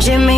Jimmy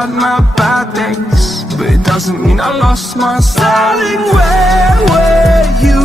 had my bad days But it doesn't mean I lost my Darling, where were you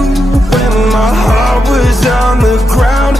When my heart was on the ground?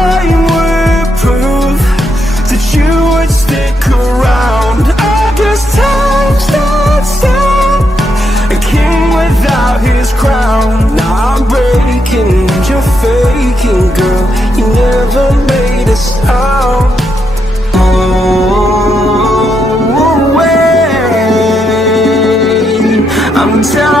until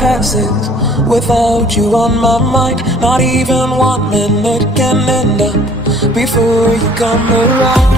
passes without you on my mind. Not even one minute can end up before you come around.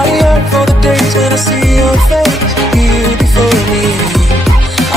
I yearn for the days when I see your face here before me.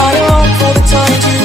I long for the times you.